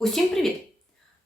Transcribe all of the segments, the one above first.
Усім привіт!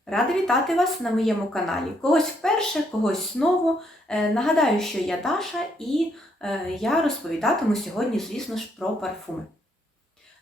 Рада вітати вас на моєму каналі. Когось вперше, когось знову. Е, Нагадаю, що я Даша і е, я розповідатиму сьогодні, звісно ж, про парфуми.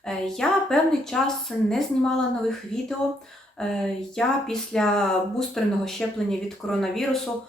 Е, Я певний час не знімала нових відео. Я після бустерного щеплення від коронавірусу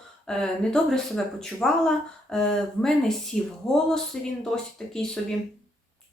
недобре себе почувала. В мене сів голос, він досі такий собі.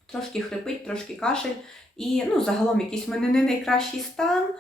Трошки хрипить, трошки кашель. І ну, загалом якийсь в мене не найкращий стан, е,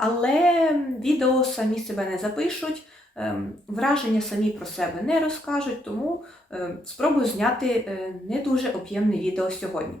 але відео самі себе не запишуть, е, враження самі про себе не розкажуть, тому е, спробую зняти не дуже об'ємне відео сьогодні.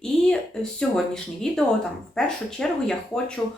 І сьогоднішнє відео, там, в першу чергу, я хочу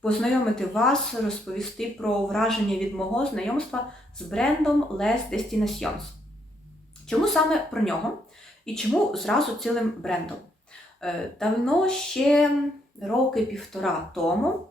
познайомити вас, розповісти про враження від мого знайомства з брендом Les Destinations. Чому саме про нього? І чому зразу цілим брендом? Е, Давно ще роки півтора тому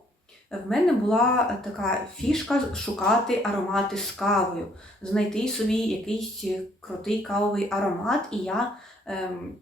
в мене була така фішка шукати аромати з кавою, знайти собі якийсь крутий кавовий аромат, і я ем,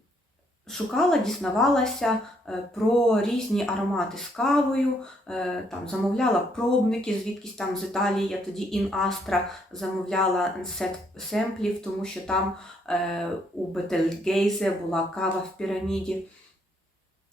шукала, дізнавалася е, про різні аромати з кавою, е, там замовляла пробники, звідкись там з Італії, я тоді Ін Астра замовляла сет семплів, тому що там е, у Бетельгейзе була кава в піраміді.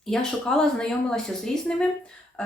Я шукала, знайомилася з різними. Е,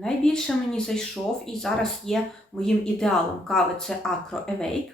найбільше мені зайшов і зараз є моїм ідеалом кави це Acro Awake.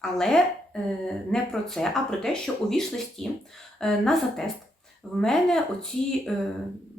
Але е, не про це, а про те, що у віш-листі е, на затест в мене оці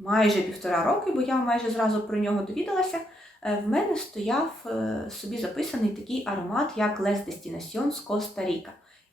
майже півтора роки, бо я майже зразу про нього довідалася, в мене стояв собі записаний такий аромат, як Les Destinations з Коста-Ріка.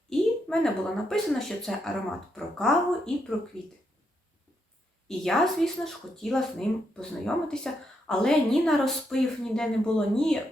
І в мене було написано, що це аромат про каву і про квіти. І я, звісно ж, хотіла з ним познайомитися, але ні на розпив ніде не було, ні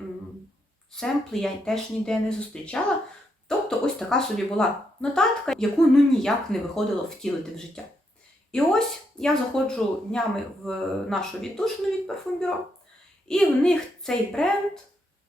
семпли я теж ніде не зустрічала. Тобто ось така собі була нотатка, яку ну ніяк не виходило втілити в життя. І ось я заходжу днями в нашу віддушину від парфумбюро, і в них цей бренд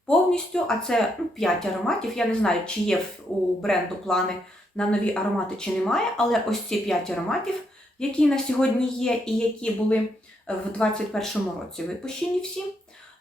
повністю, а це ну, 5 ароматів. Я не знаю, чи є у бренду плани на нові аромати, чи немає, але ось ці 5 ароматів які на сьогодні є, і які були в 2021 році випущені всі.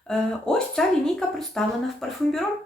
Е, Ось ця лінійка представлена в парфумбюро.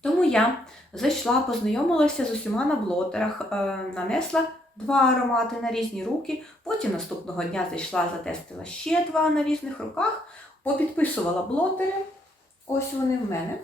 Тому я зайшла, познайомилася з усіма на блотерах, е, нанесла два аромати на різні руки. Потім наступного дня зайшла, затестила ще два на різних руках, попідписувала блотери. Ось вони в мене.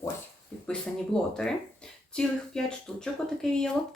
Ось підписані блотери. Цілих 5 штучок, отаке віяло.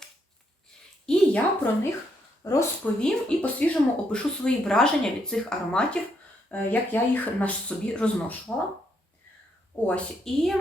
І я про них розповім і по-свіжому опишу свої враження від цих ароматів, е, як я їх на собі розношувала. Ось, і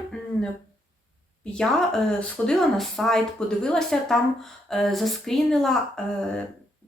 я е, сходила на сайт, подивилася там, е, заскрінила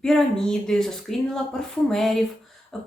піраміди, заскрінила парфумерів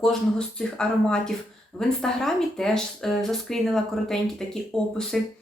кожного з цих ароматів. В інстаграмі теж заскрінила коротенькі такі описи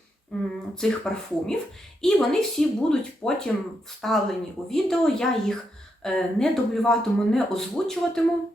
цих парфумів. І вони всі будуть потім вставлені у відео. Я їх е, не дублюватиму, не озвучуватиму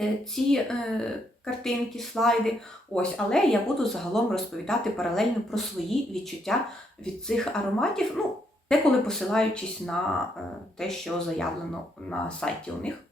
е, ці е, картинки, слайди. Ось, але я буду загалом розповідати паралельно про свої відчуття від цих ароматів. Ну, деколи посилаючись на те, що заявлено на сайті у них.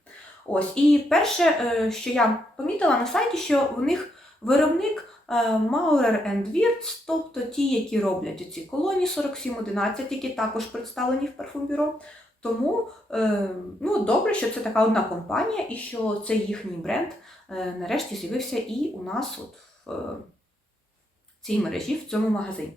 Ось, і перше, що я помітила на сайті, що у них виробник е, Maurer Wirtz, тобто ті, які роблять оці колоні 4711, які також представлені в парфумбюро. Тому е, ну, добре, що це така одна компанія і що цей їхній бренд е, нарешті з'явився і у нас от в цій мережі, в цьому магазині.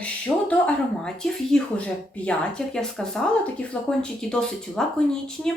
Щодо ароматів, їх уже 5, як я сказала, такі флакончики досить лаконічні.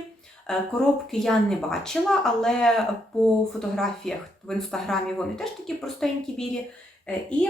Е, Коробки я не бачила, але по фотографіях в інстаграмі вони теж такі простенькі білі. Е, І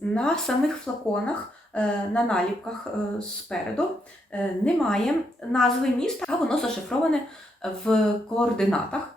на самих флаконах, е, на наліпках спереду немає назви міста, а воно зашифроване в координатах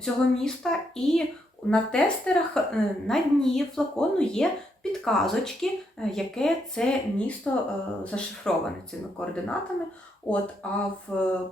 цього міста. І на тестерах на дні флакону є підказочки, яке це місто зашифроване цими координатами. От, а в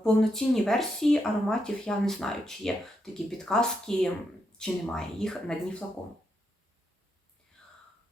повноцінній версії ароматів я не знаю, чи є такі підказки, чи немає їх на дні флакону.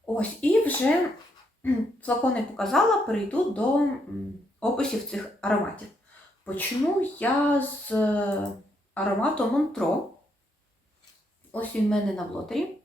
Ось, і вже флакони показала, перейду до описів цих ароматів. Почну я з е, аромату Монтро. Ось він в мене на блотері.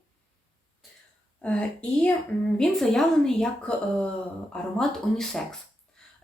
Е, І він заявлений як е, аромат унісекс.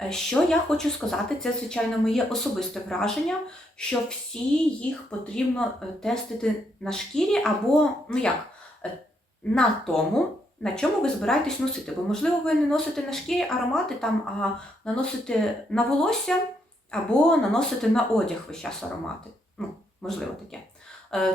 Е, Що я хочу сказати, це, звичайно, моє особисте враження, що всі їх потрібно е, тестити на шкірі або, ну як, е, на тому, на чому ви збираєтесь носити. Бо, можливо, ви не носите на шкірі аромати, там, а наносите на волосся або наносите на одяг весь час аромати. Ну, можливо, таке.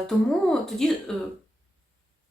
Тому тоді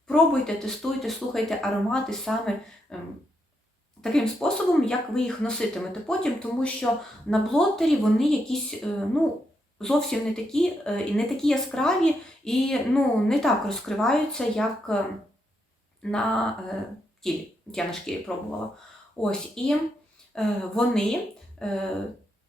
пробуйте, тестуйте, слухайте аромати саме ем, таким способом, як ви їх носитимете потім, тому що на блотері вони якісь е, ну, зовсім не такі е, і не такі яскраві, і ну, не так розкриваються, як е, на тілі. Я на шкірі пробувала. Ось, і вони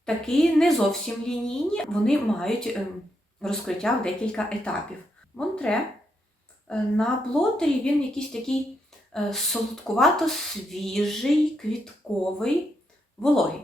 такі не зовсім лінійні, вони мають розкриття в декілька етапів. Монтре на блотері він якийсь такий солодкувато свіжий, квітковий, вологий.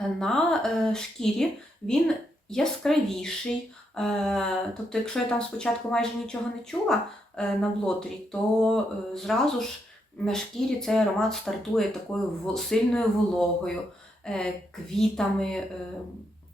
Е, На е, шкірі він яскравіший. Е, Тобто, якщо я там спочатку майже нічого не чула е, на блотері, то е, зразу ж на шкірі цей аромат стартує такою сильною вологою, е, квітами, е,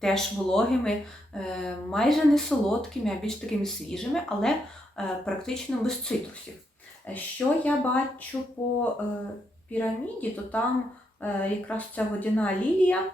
теж вологими, е, майже не солодкими, а більш такими свіжими, але е, практично без цитрусів. Е, Що я бачу по е, піраміді, то там е, якраз ця водяна лілія,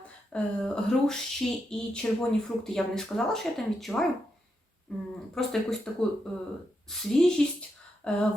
груші і червоні фрукти, я б не сказала, що я там відчуваю. Просто якусь таку свіжість,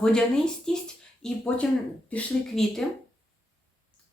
водянистість, і потім пішли квіти.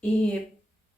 І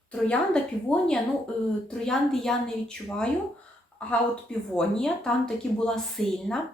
троянда, півонія, ну, троянди я не відчуваю, а от півонія там таки була сильна.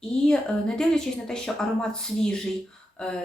І не дивлячись на те, що аромат свіжий,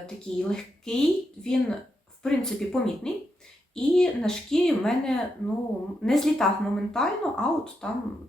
такий легкий, він, в принципі, помітний. І на шкірі в мене ну, не злітав моментально, а от там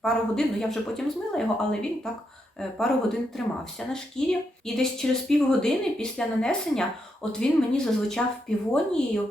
пару годин, ну я вже потім змила його, але він так е, пару годин тримався на шкірі. І десь через півгодини після нанесення, от він мені зазвучав півонією, е,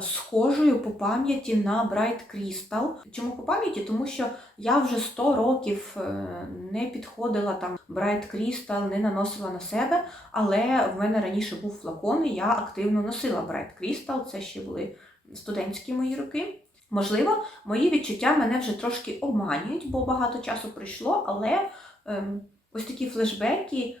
схожою по пам'яті на Bright Crystal. Чому по пам'яті? Тому що я вже 100 років е, не підходила там Bright Crystal, не наносила на себе, але в мене раніше був флакон, і я активно носила Bright Crystal, це ще були студентські мої роки. Можливо, мої відчуття мене вже трошки обманюють, бо багато часу пройшло, але ем, ось такі флешбеки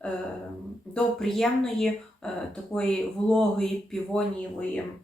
ем, до приємної е, такої вологої півонієвої м,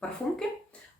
парфумки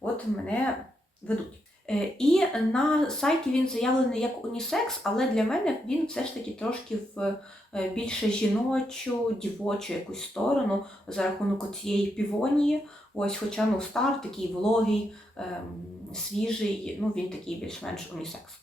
от мене ведуть. Е, І на сайті він заявлений як унісекс, але для мене він все ж таки трошки в е, більше жіночу, дівочу якусь сторону за рахунок цієї півонії. Ось, хоча ну, стар такий вологий, ем, свіжий, ну він такий більш-менш унісекс.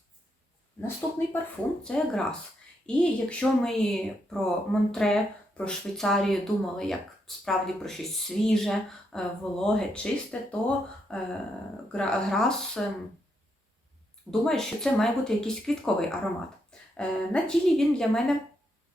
Наступний парфум це Грас. І якщо ми про Монтре, про Швейцарію думали як справді про щось свіже, е, вологе, чисте, то е, Грас ем, думає, що це має бути якийсь квітковий аромат. Е, На тілі він для мене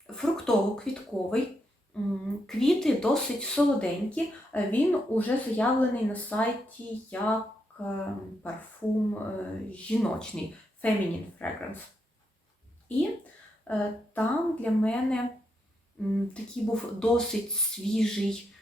фруктово-квітковий. Квіти досить солоденькі. Е, Він уже заявлений на сайті як е, парфум е, жіночний Feminine Fragrance. І е, там для мене такий був досить свіжий,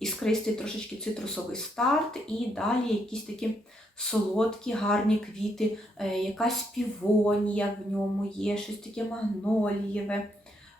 іскристий трошечки цитрусовий старт, і далі якісь такі солодкі, гарні квіти, е, якась півонія в ньому є, щось таке магнолієве.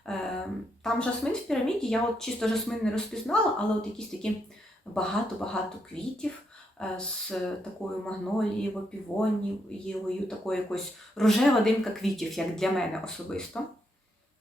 Е, Там жасмин в піраміді, я от чисто жасмин не розпізнала, але от якісь такі багато-багато квітів е, з такою магнолієво, півонієвою, такою якось рожева димка квітів, як для мене особисто.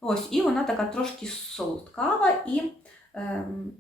Ось, і вона така трошки солодкава, і ем,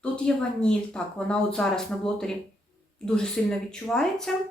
тут є ваніль, так, вона от зараз на блотері дуже сильно відчувається.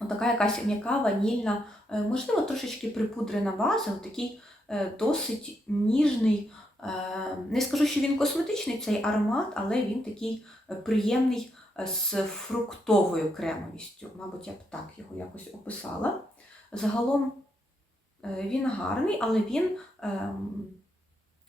Отака якась м'яка ванільна, е, можливо, трошечки припудрена база, такий е, досить ніжний. е, Не скажу, що він косметичний цей аромат, але він такий приємний з фруктовою кремовістю. Мабуть, я б так його якось описала. Загалом він гарний, але він ем,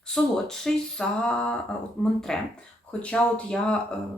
солодший за е, от, Монтре. Хоча от я е,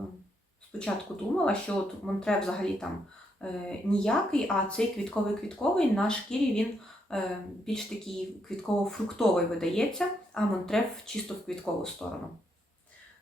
спочатку думала, що от Монтре взагалі там е, ніякий, а цей квітковий-квітковий на шкірі він е, більш такий квітково-фруктовий видається, а Монтреф чисто в квіткову сторону.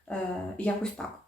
Е, якось так.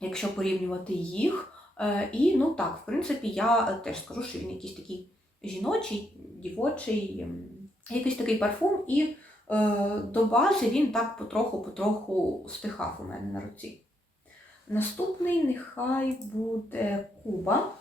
Якщо порівнювати їх. Е, і ну так, в принципі, я е, теж скажу, що він якийсь такий жіночий, дівочий, ем, якийсь такий парфум, і е, до бази він так потроху-потроху стихав у мене на руці. Наступний нехай буде Куба.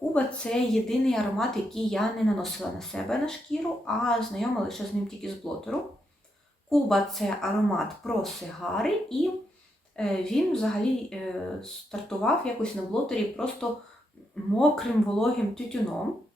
Куба це єдиний аромат, який я не наносила на себе на шкіру, а знайома лише з ним тільки з блотеру. Куба це аромат про сигари, і е, він взагалі е, стартував якось на блотері просто мокрим вологим тютюном.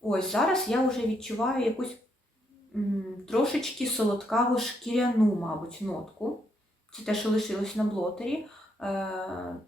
Ось зараз я вже відчуваю якусь трошечки солодкаву шкіряну, мабуть, нотку. Це те, що лишилось на блотері. Е,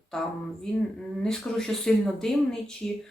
там він не скажу, що сильно димний чи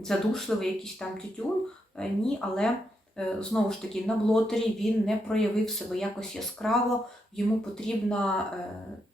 задушливий якийсь там тютюн. Е, ні, але е, знову ж таки на блотері він не проявив себе якось яскраво. Йому потрібна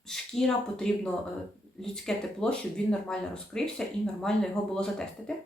шкіра, потрібно людське тепло, щоб він нормально розкрився і нормально його було затестити.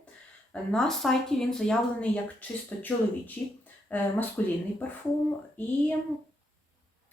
На сайті він заявлений як чисто чоловічий, е, маскулінний парфум, і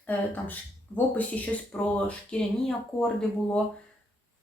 е, там в описі щось про шкіряні акорди було.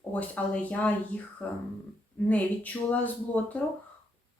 Ось, але я їх ем, не відчула з блотеру.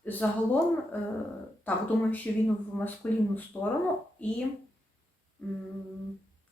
Загалом, е, так, думаю, що він в маскулінну сторону і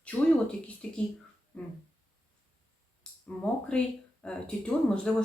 чую от якийсь такий мокрий тютюн, можливо,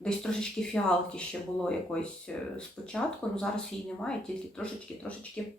десь трошечки фіалки ще було якоїсь е, спочатку, ну зараз її немає, тільки трошечки-трошечки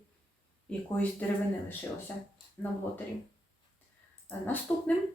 якоїсь деревини лишилося на блотері. Е, Наступним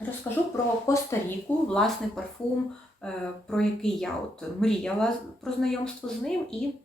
розкажу про Коста-Ріку, власне, парфум, е, про який я от мріяла про знайомство з ним, і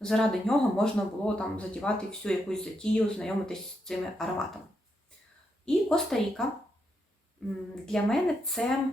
заради нього можна було там задівати всю якусь затію, знайомитись з цими ароматами. І Коста-Ріка для мене це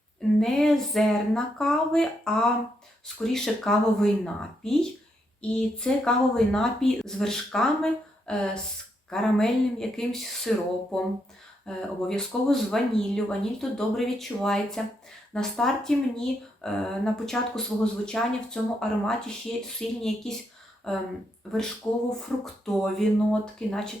не зерна кави, а скоріше кавовий напій. І це кавовий напій з вершками, е, з карамельним якимсь сиропом, е, обов'язково з ваніллю. Ваніль тут добре відчувається. На старті мені е, на початку свого звучання в цьому ароматі ще сильні якісь ем, вершково-фруктові нотки, наче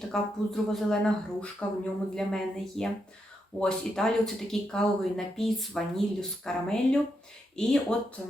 така пудрово-зелена грушка в ньому для мене є. Ось, і далі це такий кавовий напій з ваніллю, з карамеллю. І от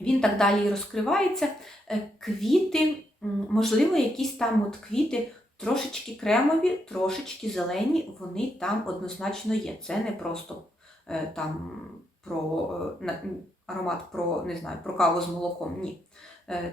він так далі розкривається. Е, Квіти, можливо, якісь там от квіти трошечки кремові, трошечки зелені, вони там однозначно є. Це не просто е, там про е, аромат про, не знаю, про каву з молоком. Ні.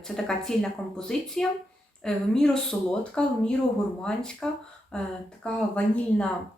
Це така цільна композиція, в міру солодка, в міру гурманська, така ванільна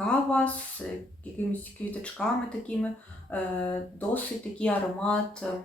кава з якимись квіточками такими, е, досить такий аромат, ем,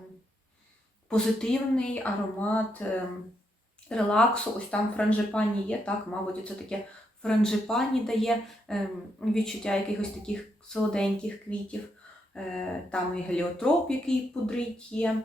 позитивний аромат ем, релаксу. Ось там франжипані є, так, мабуть, це таке франжипані дає ем, відчуття якихось таких солоденьких квітів. Е, Там і геліотроп, який пудрить є.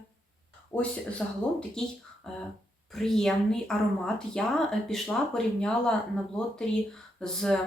Ось загалом такий е, приємний аромат. Я е, пішла, порівняла на блотері з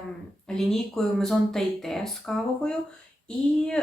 лінійкою Maison Taité з кавовою, і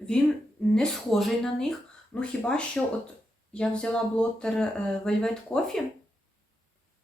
він не схожий на них. Ну хіба що от я взяла блотер е, Velvet Coffee,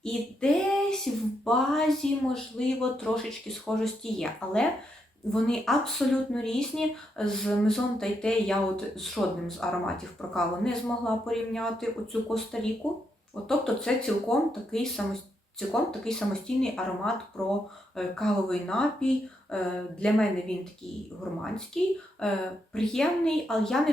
і десь в базі, можливо, трошечки схожості є, але вони абсолютно різні. З Maison Taité я от з жодним з ароматів про каву не змогла порівняти оцю Коста-Ріку. От, тобто це цілком такий самостійний. Цілком такий самостійний аромат про е, кавовий напій. Е, Для мене він такий гурманський, е, приємний, але я не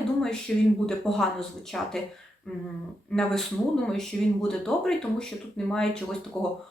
думаю, що він буде погано звучати на весну. Думаю, що він буде добрий, тому що тут немає чогось такого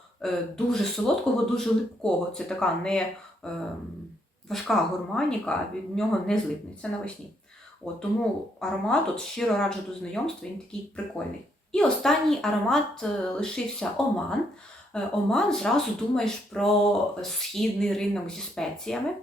дуже солодкого, дуже липкого. Це така не ем, важка гурманіка, від нього не злипнеться навесні. От, тому аромат, от щиро раджу до знайомства, він такий прикольний. І останній аромат лишився Оман. Е, Оман зразу думаєш про східний ринок зі спеціями.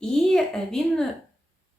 І е, він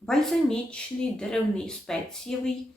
бальзамічний, деревний, спецієвий,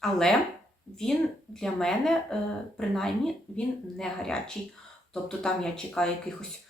але він для мене, е, принаймні, він не гарячий. Тобто там я чекаю якихось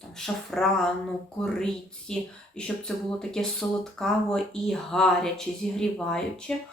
там, шафрану, кориці, і щоб це було таке солодкаво і гаряче, зігріваюче.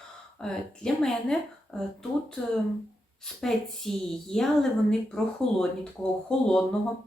Для мене тут е, спеції є, але вони прохолодні, такого холодного,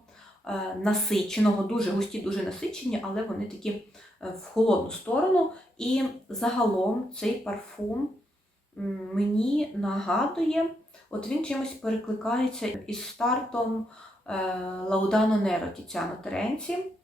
е, насиченого, дуже густі, дуже насичені, але вони такі е, в холодну сторону. І загалом цей парфум мені нагадує, от він чимось перекликається із стартом Лаудано Неро Тіціано Теренці.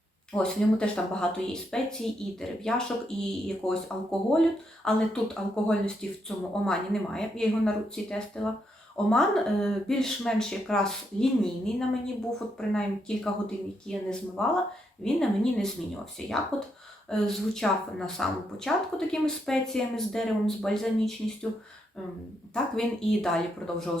Ось в ньому теж там багато є спецій, і дерев'яшок, і якогось алкоголю. Але тут алкогольності в цьому омані немає. Я його на руці тестила. Оман е, більш-менш якраз лінійний на мені був, от принаймні кілька годин, які я не змивала, він на мені не змінювався. Як от е, звучав на самому початку такими спеціями з деревом, з бальзамічністю, ем, так він і далі продовжував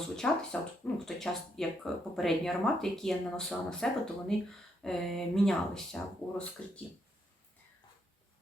звучатися. От, ну, в той час, як попередні аромати, які я наносила на себе, то вони мінялися у розкритті.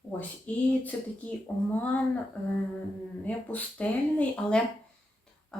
Ось, і це такий оман е, не пустельний, але е,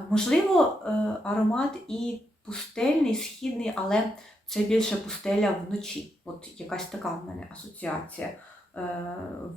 можливо е, аромат і пустельний, східний, але це більше пустеля вночі. От якась така в мене асоціація е,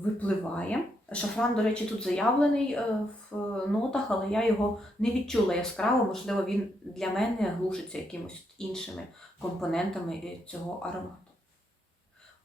випливає. Шафран, до речі, тут заявлений е, в нотах, але я його не відчула яскраво. Можливо, він для мене глушиться якимось іншими компонентами е, цього аромату.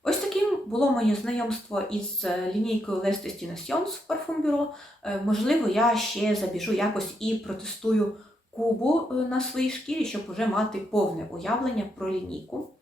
Ось таким було моє знайомство із е, лінійкою Les Destinations в. Е, Можливо, я ще забіжу якось і протестую кубу е, на своїй шкірі, щоб уже мати повне уявлення про лінійку.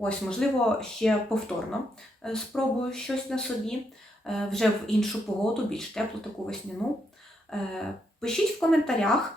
Ось, можливо, ще повторно е, спробую щось на собі е, вже в іншу погоду, більш теплу, таку весняну. Е, Пишіть в коментарях,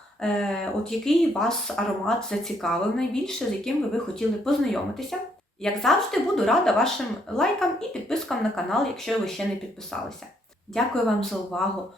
от який вас аромат зацікавив найбільше, з яким ви хотіли познайомитися. Як завжди, буду рада вашим лайкам і підпискам на канал, якщо ви ще не підписалися. Дякую вам за увагу.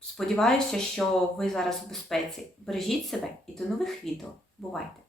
Сподіваюся, що ви зараз в безпеці. Бережіть себе і до нових відео. Бувайте!